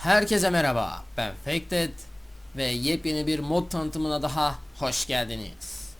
Herkese merhaba, ben Faked ve yepyeni bir mod tanıtımına daha hoş geldiniz.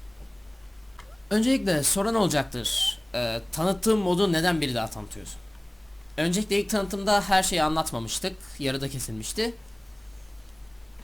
Öncelikle soran olacaktır, e, tanıttığım modu neden biri daha tanıtıyorsun? Öncelikle ilk tanıtımda her şeyi anlatmamıştık, yarıda kesilmişti.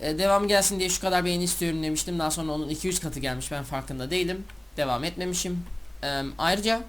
E, devam gelsin diye şu kadar beğeni istiyorum demiştim, daha sonra onun 2-3 katı gelmiş ben farkında değilim. Devam etmemişim. E, ayrıca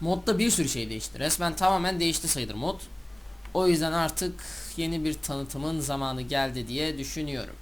modda bir sürü şey değişti, resmen tamamen değişti sayılır mod. O yüzden artık yeni bir tanıtımın zamanı geldi diye düşünüyorum.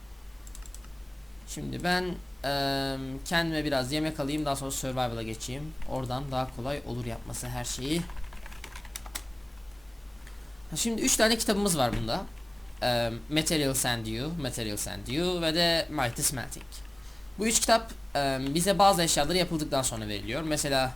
Şimdi ben eee, kendime biraz yemek alayım daha sonra survival'a geçeyim. Oradan daha kolay olur yapması her şeyi. Şimdi 3 tane kitabımız var bunda. Eee Material and You, Material and You ve de Mighty Smelting. Bu üç kitap eee, bize bazı eşyaları yapıldıktan sonra veriliyor. Mesela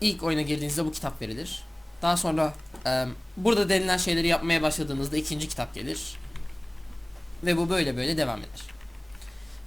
ilk oyuna girdiğinizde bu kitap verilir. Daha sonra e, burada denilen şeyleri yapmaya başladığınızda ikinci kitap gelir. Ve bu böyle böyle devam eder.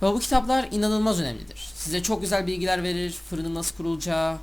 Ve bu kitaplar inanılmaz önemlidir. Size çok güzel bilgiler verir. Fırının nasıl kurulacağı,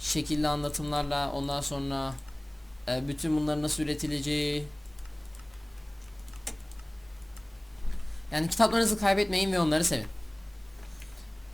şekilli anlatımlarla ondan sonra e, bütün bunların nasıl üretileceği. Yani kitaplarınızı kaybetmeyin ve onları sevin.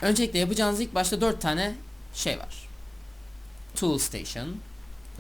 Öncelikle yapacağınız ilk başta 4 tane şey var. Tool Station,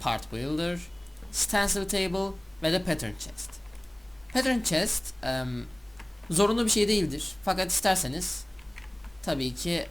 Part Builder, Stencil Table ve de Pattern Chest. Pattern Chest em, zorunlu bir şey değildir. Fakat isterseniz tabii ki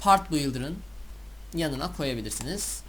Part Builder'ın yanına koyabilirsiniz.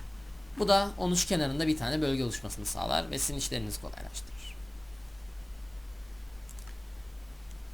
Bu da onun şu kenarında bir tane bölge oluşmasını sağlar ve sizin işlerinizi kolaylaştırır.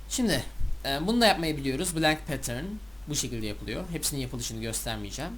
Şimdi e, bunu da yapmayı biliyoruz. Blank Pattern bu şekilde yapılıyor. Hepsinin yapılışını göstermeyeceğim.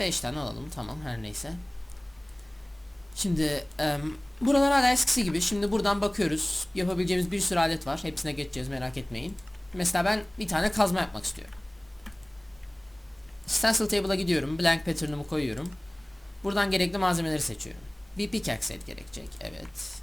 5 tane alalım tamam her neyse. Şimdi em, buralar hala eskisi gibi. Şimdi buradan bakıyoruz. Yapabileceğimiz bir sürü alet var. Hepsine geçeceğiz merak etmeyin. Mesela ben bir tane kazma yapmak istiyorum. Stencil Table'a gidiyorum. Blank pattern'ımı koyuyorum. Buradan gerekli malzemeleri seçiyorum. Bir pickaxe set gerekecek. Evet.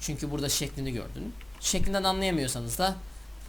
Çünkü burada şeklini gördün. Şeklinden anlayamıyorsanız da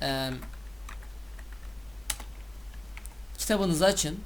em, kitabınızı açın.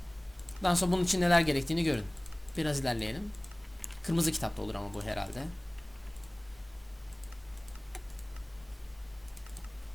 Daha sonra bunun için neler gerektiğini görün. Biraz ilerleyelim. Kırmızı kitapta olur ama bu herhalde.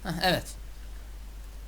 Heh, evet.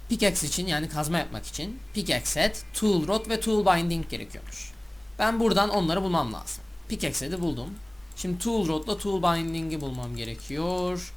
Pickaxe için yani kazma yapmak için pickaxe set, tool rod ve tool binding gerekiyormuş. Ben buradan onları bulmam lazım. Pickaxe'i de buldum. Şimdi tool rod'la tool binding'i bulmam gerekiyor.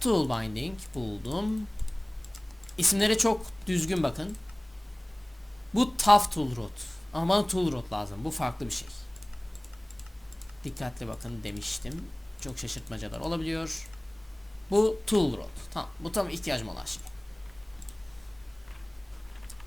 Tool binding buldum. İsimleri çok düzgün bakın. Bu tough tool rod. Ama tool rod lazım. Bu farklı bir şey. Dikkatli bakın demiştim. Çok şaşırtmacalar olabiliyor. Bu tool rod. Tamam. Bu tam ihtiyacım olan şey.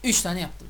3 tane yaptım.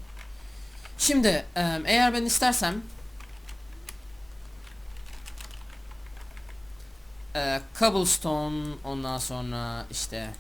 Şimdi eğer ben istersem e, cobblestone ondan sonra işte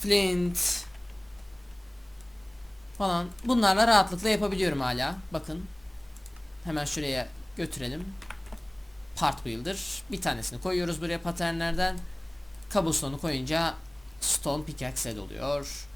flint falan bunlarla rahatlıkla yapabiliyorum hala. Bakın. Hemen şuraya götürelim. Part Builder. Bir tanesini koyuyoruz buraya paternlerden. Cobblestone'u koyunca Stone Pickaxe oluyor.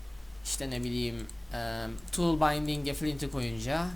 İşte ne bileyim e, Tool Binding'e Flint'i koyunca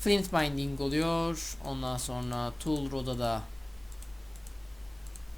Flint Binding oluyor. Ondan sonra Tool Rod'a da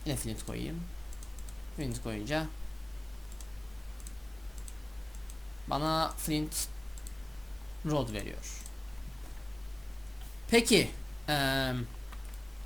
yine Flint koyayım. Flint koyunca bana flint rod veriyor. Peki eee,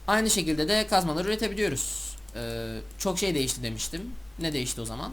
aynı şekilde de kazmaları üretebiliyoruz. Eee, çok şey değişti demiştim. Ne değişti o zaman?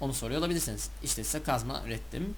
Onu soruyor olabilirsiniz. İşte size kazma ürettim.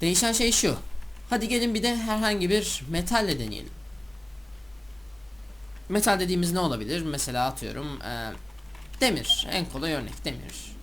Değişen şey şu. Hadi gelin bir de herhangi bir metalle deneyelim. Metal dediğimiz ne olabilir? Mesela atıyorum eee, demir. En kolay örnek demir.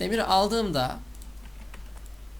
Demiri aldığımda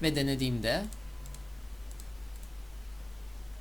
ve denediğimde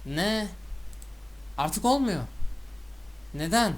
ne artık olmuyor. Neden?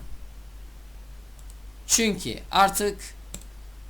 Çünkü artık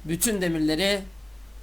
bütün demirleri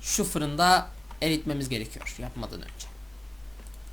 şu fırında eritmemiz gerekiyor yapmadan önce.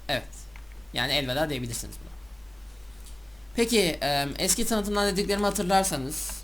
Evet. Yani elveda diyebilirsiniz buna. Peki eski tanıtımdan dediklerimi hatırlarsanız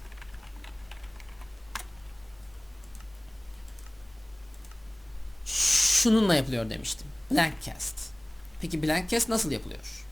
şununla yapılıyor demiştim. Blank cast. Peki blank cast nasıl yapılıyor?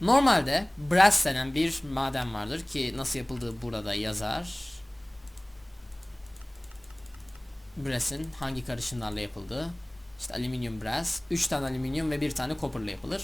Normalde brass denen bir maden vardır ki nasıl yapıldığı burada yazar. Brass'in hangi karışımlarla yapıldığı. İşte alüminyum brass, 3 tane alüminyum ve bir tane copper'la yapılır.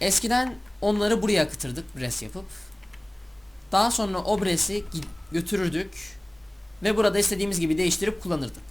Eskiden onları buraya akıtırdık brass yapıp. Daha sonra o brass'i götürürdük ve burada istediğimiz gibi değiştirip kullanırdık.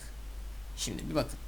Şimdi bir bakın.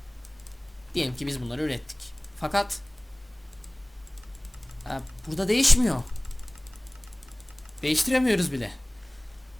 Diyelim ki biz bunları ürettik. Fakat e, burada değişmiyor. Değiştiremiyoruz bile.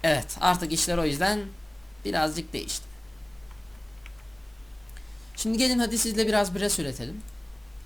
Evet artık işler o yüzden birazcık değişti. Şimdi gelin hadi sizle biraz brass üretelim.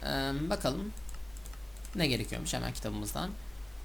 Ee, bakalım ne gerekiyormuş hemen kitabımızdan.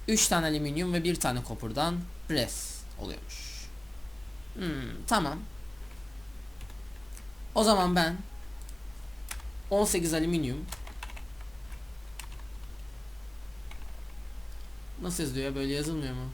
3 tane alüminyum ve bir tane kopurdan brass oluyormuş. Hmm, tamam. O zaman ben 18 alüminyum Nasıl yazılıyor ya? Böyle yazılmıyor mu?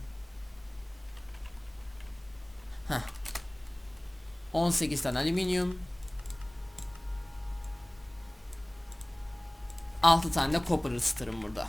Heh. 18 tane alüminyum 6 tane de copper ısıtırım burada.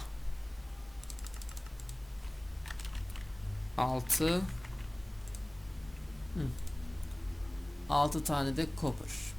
6 6 tane de copper.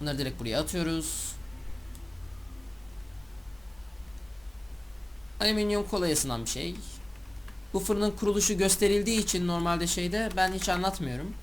Bunları direkt buraya atıyoruz. Alüminyum kolay ısınan bir şey. Bu fırının kuruluşu gösterildiği için normalde şeyde ben hiç anlatmıyorum.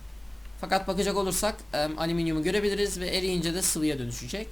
Fakat bakacak olursak e, alüminyumu görebiliriz ve eriyince de sıvıya dönüşecek.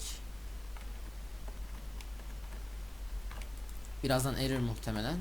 Birazdan erir muhtemelen.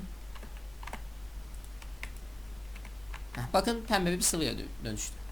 Heh, bakın pembe bir sıvıya dönüştü.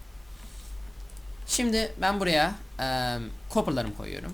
Şimdi ben buraya e, copper'larımı koyuyorum.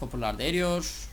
Copper'lar da eriyor.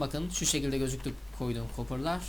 Bakın şu şekilde gözüktü koyduğum copper'lar.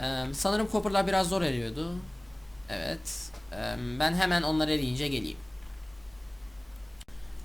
Ee, sanırım copper'lar biraz zor eriyordu. Evet. Ee, ben hemen onlar eriyince geleyim.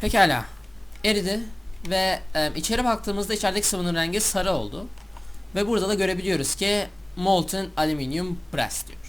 Pekala. Eridi. Ve e, içeri baktığımızda içerideki sıvının rengi sarı oldu. Ve burada da görebiliyoruz ki Molten Aluminium Brass diyor.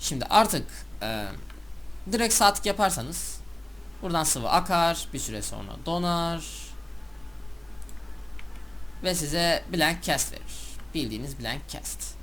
Şimdi artık e, direkt saatlik yaparsanız buradan sıvı akar. Bir süre sonra donar. Ve size blank cast verir. Bildiğiniz blank cast.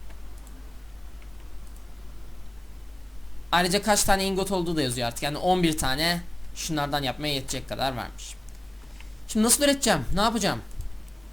Ayrıca kaç tane ingot olduğu da yazıyor artık. Yani 11 tane şunlardan yapmaya yetecek kadar vermiş. Şimdi nasıl üreteceğim? Ne yapacağım?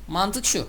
Mantık şu.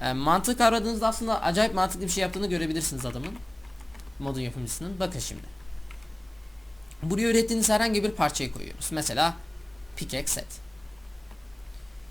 E, mantık aradığınızda aslında acayip mantıklı bir şey yaptığını görebilirsiniz adamın. Modun yapımcısının. Bakın şimdi. Buraya ürettiğiniz herhangi bir parçayı koyuyoruz. Mesela pickaxe set.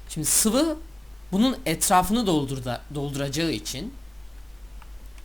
Şimdi sıvı bunun etrafını doldurda, dolduracağı için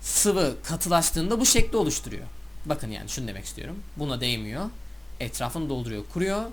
sıvı katılaştığında bu şekli oluşturuyor. Bakın yani şunu demek istiyorum. Buna değmiyor. Etrafını dolduruyor, kuruyor.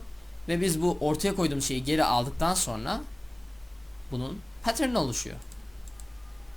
Ve biz bu ortaya koyduğum şeyi geri aldıktan sonra bunun pattern'ı oluşuyor.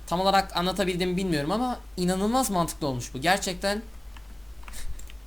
Tam olarak anlatabildiğimi bilmiyorum ama inanılmaz mantıklı olmuş bu. Gerçekten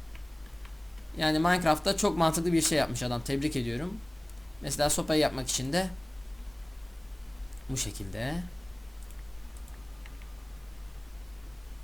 yani Minecraft'ta çok mantıklı bir şey yapmış adam. Tebrik ediyorum. Mesela sopayı yapmak için de bu şekilde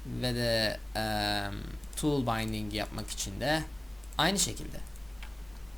ve de um, tool binding yapmak için de aynı şekilde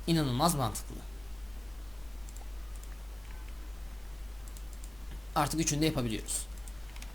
inanılmaz mantıklı artık üçünü de yapabiliyoruz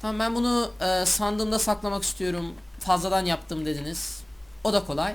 tamam ben bunu e, sandığımda saklamak istiyorum fazladan yaptım dediniz o da kolay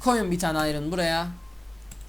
koyun bir tane iron buraya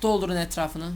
doldurun etrafını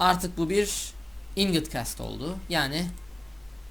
Artık bu bir ingot cast oldu. Yani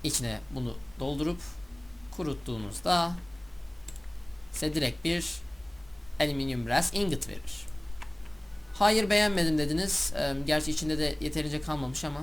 içine bunu doldurup kuruttuğunuzda size direkt bir alüminyum brass ingot verir. Hayır beğenmedim dediniz. Gerçi içinde de yeterince kalmamış ama.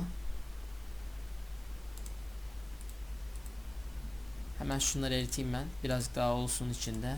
Hemen şunları eriteyim ben. Birazcık daha olsun içinde.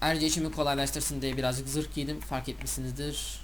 Ayrıca işimi kolaylaştırsın diye birazcık zırh giydim. Fark etmişsinizdir.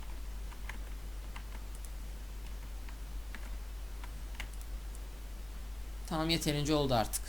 Tamam yeterince oldu artık.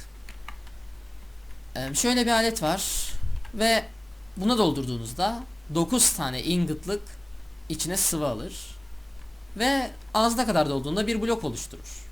Ee, şöyle bir alet var. Ve buna doldurduğunuzda 9 tane ingot'lık içine sıvı alır. Ve ağzına kadar dolduğunda bir blok oluşturur.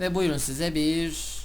Ve buyurun size bir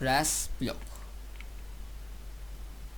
brass block.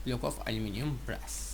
Block of aluminium brass.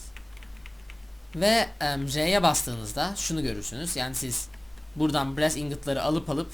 Ve em, R'ye bastığınızda şunu görürsünüz. Yani siz buradan brass ingotları alıp alıp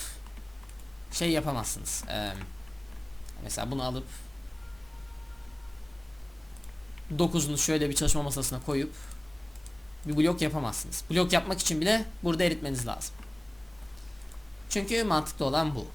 şey yapamazsınız. Mesela bunu alıp 9'unu şöyle bir çalışma masasına koyup bir blok yapamazsınız. Blok yapmak için bile burada eritmeniz lazım. Çünkü mantıklı olan bu.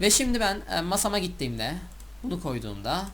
Ve şimdi ben e, masama gittiğimde bunu koyduğumda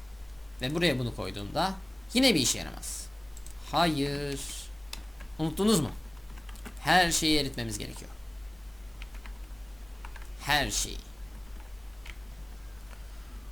ve buraya bunu koyduğumda yine bir işe yaramaz. Hayır. Unuttunuz mu? Her şeyi eritmemiz gerekiyor. Her şeyi.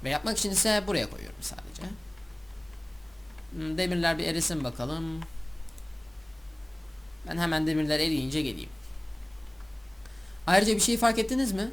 Ve yapmak için ise buraya koyuyorum sadece. Hmm, Demirler bir erisin bakalım. Ben hemen demirler eriyince geleyim. Ayrıca bir şey fark ettiniz mi?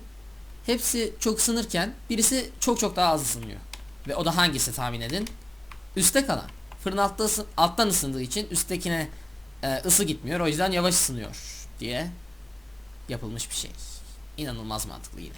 Hepsi çok ısınırken birisi çok çok daha az ısınıyor. Ve o da hangisi tahmin edin? Üste kalan. Fırın altta ısı- alttan ısındığı için üsttekine e, ısı gitmiyor. O yüzden yavaş ısınıyor diye yapılmış bir şey. İnanılmaz mantıklı yine.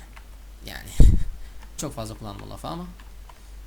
Yani çok fazla kullanma lafı ama.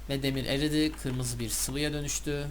Ve demir eridi. Kırmızı bir sıvıya dönüştü.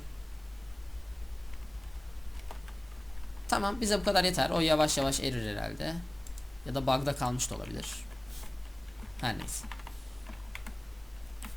Tamam bize bu kadar yeter. O yavaş yavaş erir herhalde. Ya da bug'da kalmış da olabilir. Her neyse.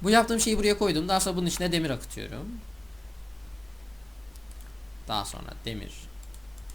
Bu yaptığım şeyi buraya koydum. Daha sonra bunun içine demir akıtıyorum. Daha sonra demir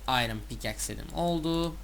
Iron pickaxe'im oldu.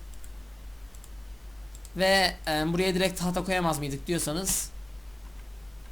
Ve e, buraya direkt tahta koyamaz mıydık diyorsanız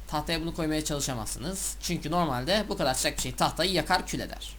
tahtaya bunu koymaya çalışamazsınız. Çünkü normalde bu kadar sıcak bir şey tahtayı yakar kül eder.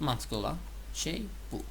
Mantıklı olan şey bu.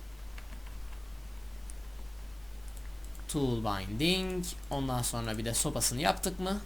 Tool binding. Ondan sonra bir de sopasını yaptık mı?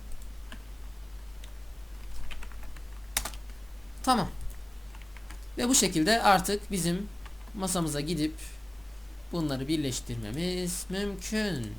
Tamam. Ve bu şekilde artık bizim masamıza gidip bunları birleştirmemiz mümkün.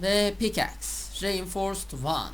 Ve pickaxe reinforced one.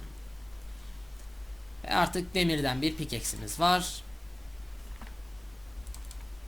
Ve artık demirden bir pickaxe'imiz var.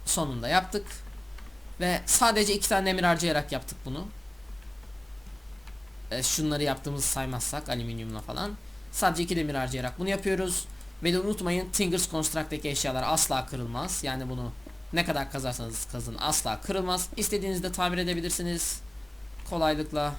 Sonunda yaptık. Ve sadece iki tane demir harcayarak yaptık bunu. E, şunları yaptığımızı saymazsak alüminyumla falan. Sadece iki demir harcayarak bunu yapıyoruz. Ve de unutmayın Tingers Construct'taki eşyalar asla kırılmaz. Yani bunu ne kadar kazarsanız kazın asla kırılmaz. İstediğinizde tamir edebilirsiniz. Kolaylıkla.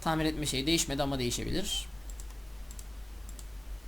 Tamir etme şeyi değişmedi ama değişebilir.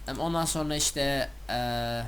Em, Ondan sonra işte eee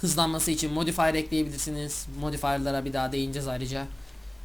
hızlanması için modifier ekleyebilirsiniz. Modifier'lara bir daha değineceğiz ayrıca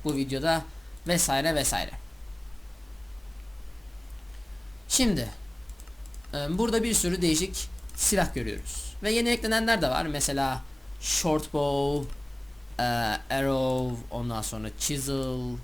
bu videoda vesaire vesaire. Şimdi e, burada bir sürü değişik silah görüyoruz. Ve yeni eklenenler de var. Mesela short bow, e, arrow, ondan sonra chisel.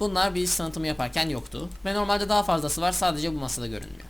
Bunlar biz tanıtımı yaparken yoktu. Ve normalde daha fazlası var sadece bu masada görünmüyor.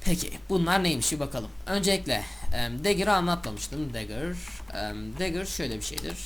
Peki bunlar neymiş bir bakalım. Öncelikle e, Dagger'ı anlatmamıştım. Dagger. E, Dagger şöyle bir şeydir.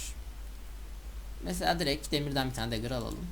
Mesela direkt demirden bir tane Dagger alalım.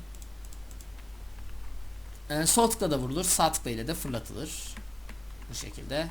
E, sol tıkla da vurulur. Sağ tıkla ile de fırlatılır. Bu şekilde.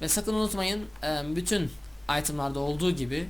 Ve sakın unutmayın e, bütün itemlarda olduğu gibi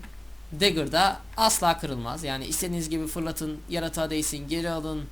Dagger'da asla kırılmaz. Yani istediğiniz gibi fırlatın, yaratığa değsin, geri alın.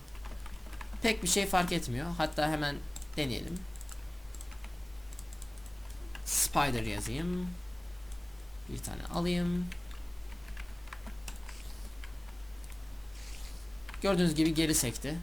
Pek bir şey fark etmiyor. Hatta hemen deneyelim. Spider yazayım. Bir tane alayım. Gördüğünüz gibi geri sekti.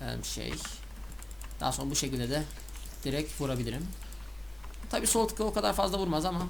Ee, şey. Daha sonra bu şekilde de direkt vurabilirim. Tabi sol tıkla o kadar fazla vurmaz ama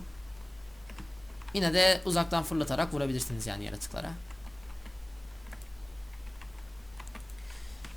yine de uzaktan fırlatarak vurabilirsiniz yani yaratıklara.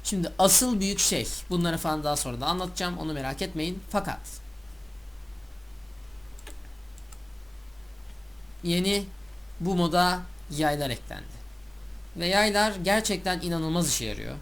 Şimdi asıl büyük şey bunları falan daha sonra da anlatacağım onu merak etmeyin fakat yeni bu moda yaylar eklendi. Ve yaylar gerçekten inanılmaz işe yarıyor.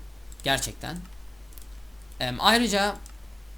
Gerçekten. Em, ayrıca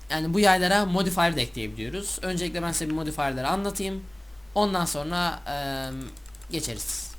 yani bu yaylara modifier de ekleyebiliyoruz. Öncelikle ben size bir modifierleri anlatayım. Ondan sonra em, geçeriz.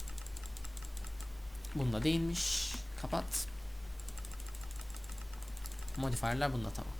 Bunda değilmiş. Kapat. Modifierler bunda tamam.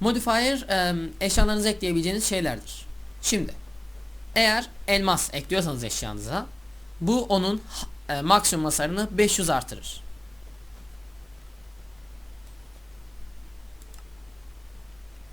Modifier em, eşyalarınıza ekleyebileceğiniz şeylerdir. Şimdi Eğer elmas ekliyorsanız eşyanıza bu onun e, maksimum hasarını 500 artırır.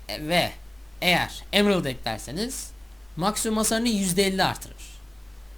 E, ve eğer emerald eklerseniz maksimum hasarını %50 artırır.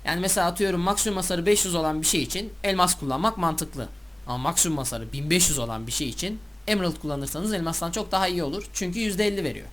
Yani mesela atıyorum maksimum hasarı 500 olan bir şey için elmas kullanmak mantıklı. Ama maksimum hasarı 1500 olan bir şey için emerald kullanırsanız elmastan çok daha iyi olur. Çünkü %50 veriyor.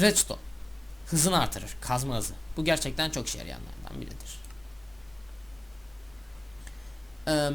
Redstone hızını artırır. Kazma hızı. Bu gerçekten çok işe yarayanlardan biridir. Ee,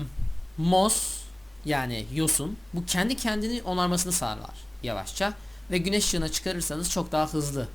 Moss yani yosun bu kendi kendini onarmasını sağlar yavaşça ve güneş ışığına çıkarırsanız çok daha hızlı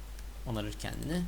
onarır kendini.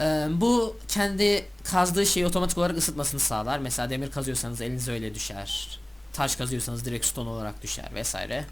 Ee, bu kendi kazdığı şeyi otomatik olarak ısıtmasını sağlar. Mesela demir kazıyorsanız eliniz öyle düşer. Taş kazıyorsanız direkt stone olarak düşer vesaire.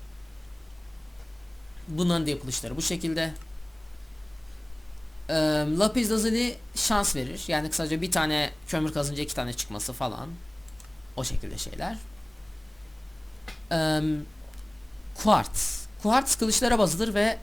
Bunların da yapılışları bu şekilde. Ee, lapis lazuli şans verir. Yani kısaca bir tane kömür kazınca iki tane çıkması falan. O şekilde şeyler. Ee, quartz. Quartz kılıçlara basılır ve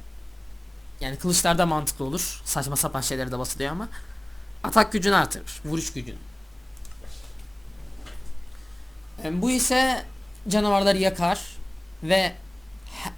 yani kılıçlarda mantıklı olur. Saçma sapan şeylere de basılıyor ama atak gücünü artırır. Vuruş gücünü. Ee, bu ise canavarları yakar ve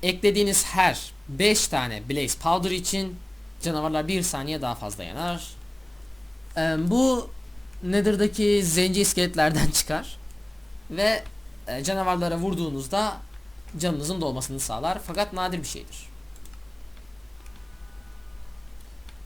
eklediğiniz her 5 tane blaze powder için canavarlar 1 saniye daha fazla yanar. Ee, bu Nether'daki zenci iskeletlerden çıkar ve e, canavarlara vurduğunuzda canınızın dolmasını sağlar fakat nadir bir şeydir.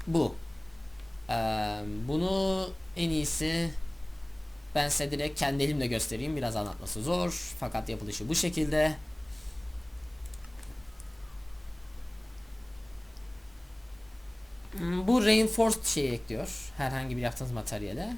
Bu. Ee, bunu en iyisi ben size direkt kendi elimle göstereyim. Biraz anlatması zor fakat yapılışı bu şekilde. Bu reinforced şeyi ekliyor. Herhangi bir yaptığınız materyale.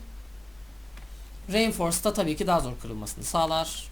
Reinforced da tabii ki daha zor kırılmasını sağlar.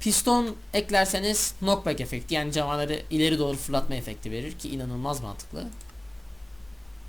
Piston eklerseniz knockback efekti yani canavarları ileri doğru fırlatma efekti verir ki inanılmaz mantıklı.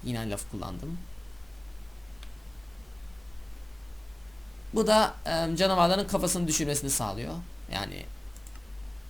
Yine laf kullandım. Bu da e, canavarların kafasını düşürmesini sağlıyor. Yani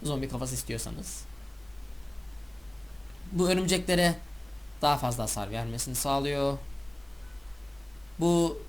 zombi kafası istiyorsanız. Bu örümceklere daha fazla hasar vermesini sağlıyor. Bu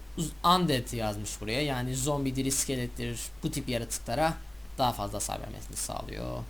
undead yazmış buraya. Yani zombi diri iskelettir bu tip yaratıklara daha fazla hasar vermesini sağlıyor.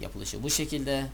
Yapılışı bu şekilde.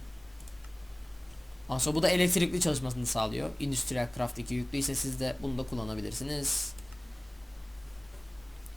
Ondan bu da elektrikli çalışmasını sağlıyor. Industrial Craft 2 yüklü ise siz de bunu da kullanabilirsiniz.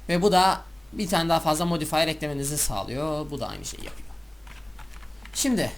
Ve bu da bir tane daha fazla modifier eklemenizi sağlıyor. Bu da aynı şeyi yapıyor. Şimdi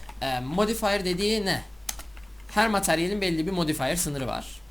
modifier dediği ne? Her materyalin belli bir modifier sınırı var.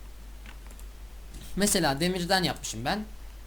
Mesela demirden yapmışım ben.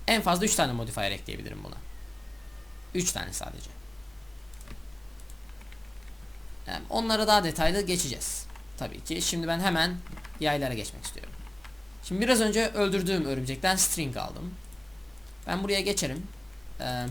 En fazla 3 tane modifier ekleyebilirim buna. 3 tane sadece. Yani onlara daha detaylı geçeceğiz. Tabii ki. Şimdi ben hemen yaylara geçmek istiyorum. Şimdi biraz önce öldürdüğüm örümcekten string aldım. Ben buraya geçerim. Ee,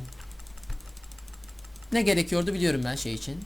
ne gerekiyordu biliyorum ben şey için.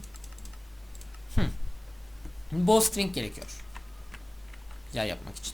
Hmm. Bowstring gerekiyor. Yay yapmak için.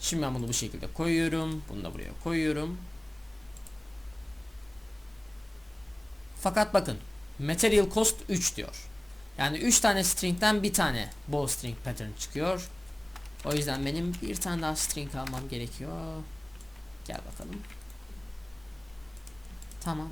Şimdi ben bunu bu şekilde koyuyorum. Bunu da buraya koyuyorum. Fakat bakın. Material cost 3 diyor. Yani 3 tane string'den bir tane bowstring pattern çıkıyor. O yüzden benim bir tane daha string almam gerekiyor. Gel bakalım. Tamam.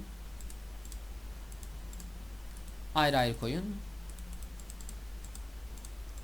Ayrı ayrı koyun.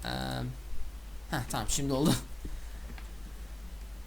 Ee, heh, tamam şimdi oldu.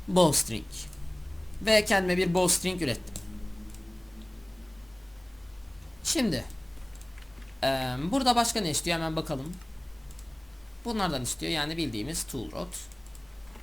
bowstring. Ve kendime bir bowstring ürettim. Şimdi ee, burada başka ne istiyor hemen bakalım. Bunlardan istiyor yani bildiğimiz tool rod.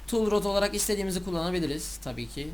Tool rod olarak istediğimizi kullanabiliriz tabii ki.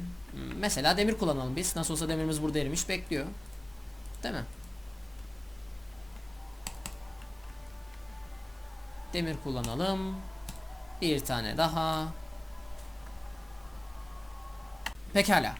Mesela demir kullanalım biz. Nasıl olsa demirimiz burada erimiş bekliyor. Değil mi? Demir kullanalım. Bir tane daha. Pekala.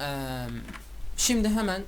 Ee, şimdi hemen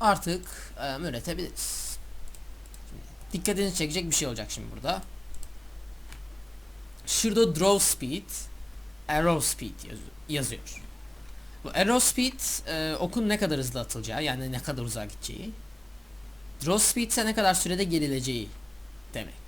artık e, üretebiliriz. Dikkatinizi çekecek bir şey olacak şimdi burada. Şurada draw speed, arrow speed yaz yazıyor. Bu arrow speed e, okun ne kadar hızlı atılacağı yani ne kadar uzağa gideceği. Draw speed ise ne kadar sürede gerileceği demek.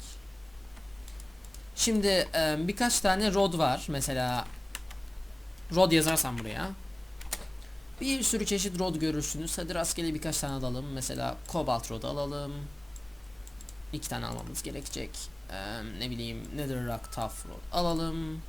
Şimdi e, birkaç tane rod var. Mesela rod yazarsam buraya. Bir sürü çeşit rod görürsünüz. Hadi rastgele birkaç tane alalım. Mesela kobalt rod alalım. İki tane almamız gerekecek. E, ne bileyim netherrack tough rod alalım.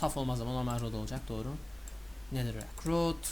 Tough olmaz ama normal rod olacak doğru. Netherrack rod.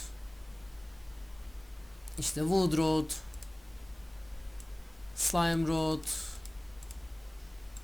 İşte wood rod. Slime rod.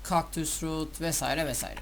Cactus rod vesaire vesaire.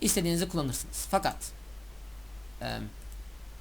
İstediğinizi kullanırsınız. Fakat e,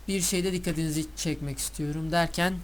bir şeyde dikkatinizi çekmek istiyorum derken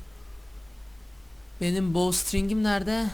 benim bowstring'im nerede?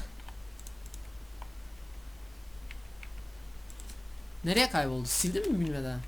Nereye kayboldu? Sildim mi bilmeden?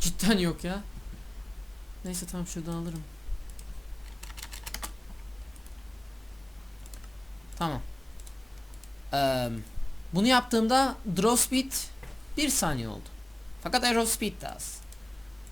Cidden yok ya. Neyse tamam şuradan alırım. Tamam. Eee, bunu yaptığımda draw speed 1 saniye oldu. Fakat arrow speed de az.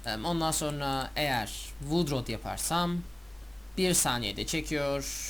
Eee, ondan sonra eğer wood rod yaparsam 1 saniyede çekiyor.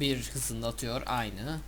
Bir hızında atıyor aynı.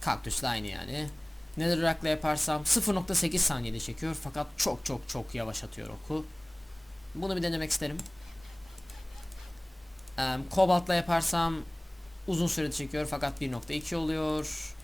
Kaktüsle aynı yani. Netherrack'la yaparsam 0.8 saniyede çekiyor fakat çok çok çok yavaş atıyor oku. Bunu bir denemek isterim. Cobalt'la yaparsam uzun sürede çekiyor fakat 1.2 oluyor.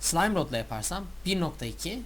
Slime Rod'la yaparsam 1.2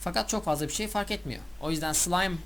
fakat çok fazla bir şey fark etmiyor. O yüzden slime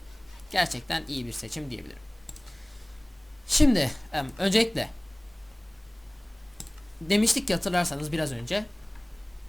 gerçekten iyi bir seçim diyebilirim. Şimdi öncelikle demiştik ki hatırlarsanız biraz önce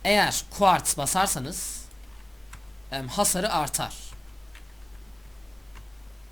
eğer quartz basarsanız hasarı artar.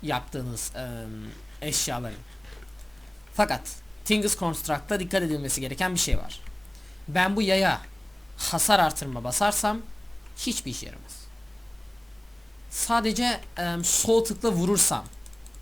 Yaptığınız eşyaların. Fakat Tingus Construct'ta dikkat edilmesi gereken bir şey var. Ben bu yaya hasar artırma basarsam hiçbir işe yaramaz. Sadece em, sol tıkla vurursam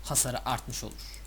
hasarı artmış olur.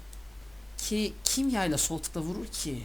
Ki kim yayla sol tıkla vurur ki?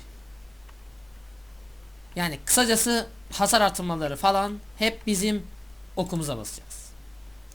Yani kısacası hasar artırmaları falan hep bizim okumuza basacağız.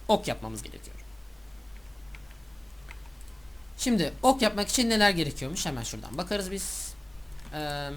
Ok yapmamız gerekiyor. Şimdi ok yapmak için neler gerekiyormuş hemen şuradan bakarız biz. Ee,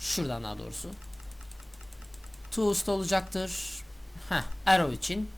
şuradan daha doğrusu. Tools'ta olacaktır. Heh, arrow için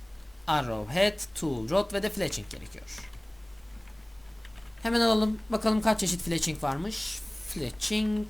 arrowhead, tool, rod ve de fletching gerekiyor. Hemen alalım. Bakalım kaç çeşit fletching varmış. Fletching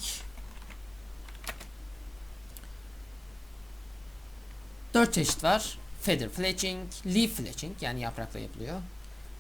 4 çeşit var. Feather fletching, leaf fletching yani yaprakla yapılıyor.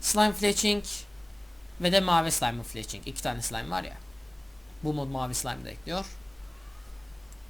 Slime fletching ve de mavi slime fletching. İki tane slime var ya. Bu mod mavi slime de ekliyor.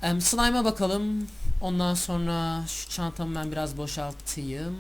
Um, slime'a bakalım. Ondan sonra şu çantamı ben biraz boşaltayım.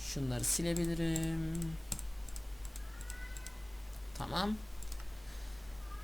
Şunları silebilirim. Tamam.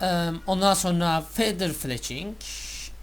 Um, ondan sonra feather fletching.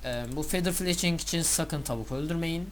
Um, bu feather fletching için sakın tavuk öldürmeyin.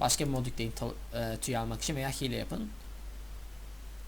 Başka bir mod yükleyin e, tüy almak için veya hile yapın.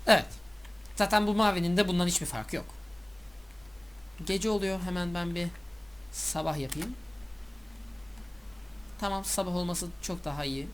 Evet. Zaten bu mavinin de bundan hiçbir farkı yok. Gece oluyor. Hemen ben bir sabah yapayım. Tamam sabah olması çok daha iyi.